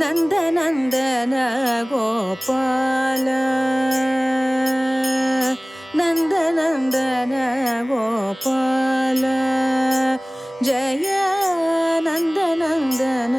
നന്ദനന്ദന ഗോപാല. നന്ദനന്ദന ഗോപാല. ജയ നന്ദനന്ദന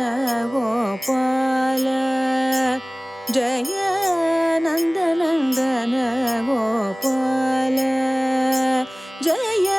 ഗോപാല. ജയ നന്ദനന്ദന ഗോപാല. ജയ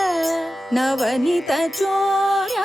നവനിത ചോര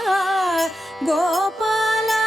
ഗോപാല.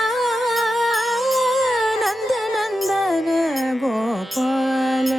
गोपाल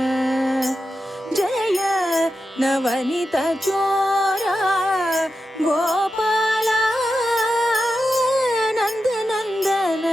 जय नवनीत चोरा गोपाल नन्द नन्दन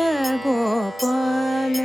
गोपाल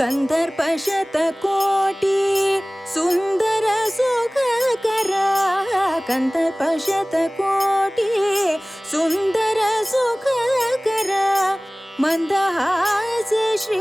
कन्दर्पशतकोटि सुन्दर सुखकरा कन्दर्पशतकोटि सुन्दर सुखकरा मन्दहास श्री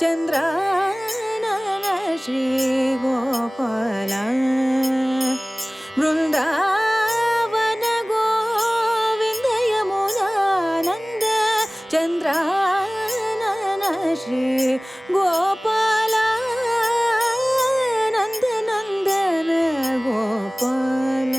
चन्द्रानन श्री गोपाल वृन्दावन गोविन्द यमुनानन्द चन्द्रानन श्री गोपाल नन्दनन्दन गोपाल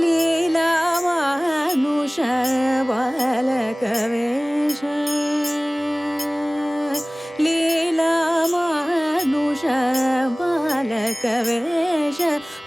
लीलामानुष बालकवेश कवेश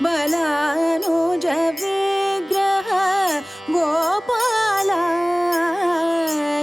बलानुज विग्रह गोपाल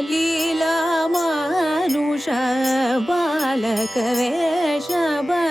लीला मानुष बालकवेश बल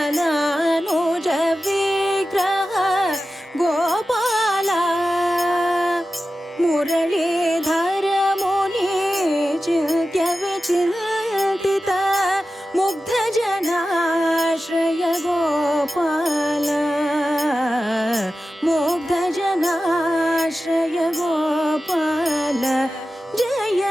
जय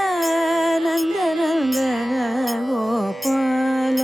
नन्दनन्दन गोपाल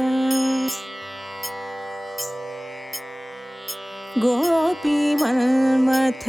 गोपीमन्मथ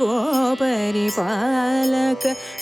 गोपरिपालक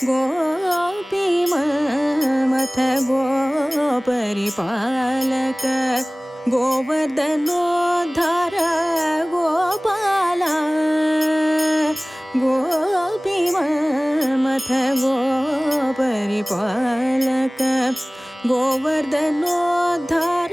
गोपीमन्मथ गोपरिपालक गोवर्धनोद्धार गोपीमन्मथ गोपरिपालक गोवर्धनोद्धार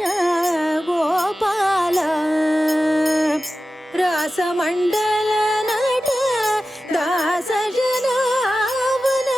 गोपाल रासमण्डल नट दास जनावन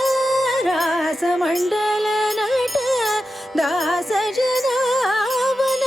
रासमण्डल नट दास जनावन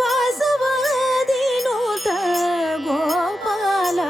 वासवादिनोत गोपाल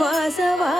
वासवादिनोत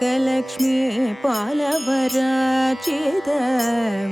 कलक्ष्मी पाल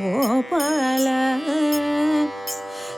गोपाल।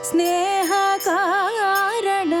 स्नेहकारण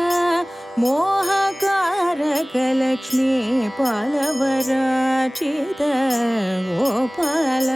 मोहकारकलक्ष्मी पल राचित् गोपाल।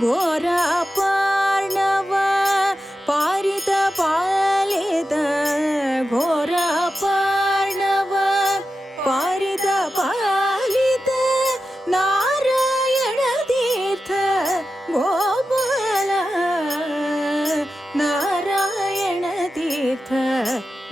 बरा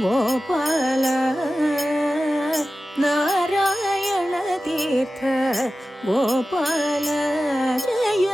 ഗോപാല നാരായണ തീർത്ഥ ഗോപാല ജയ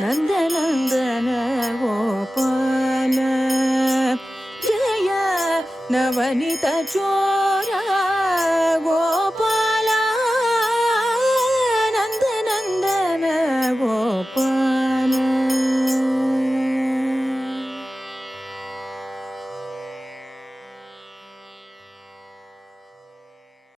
നന്ദനന്ദന ഗോപാല ജയ നവനിത ചോര ഗോപാല നന്ദനന്ദന ഗോപാല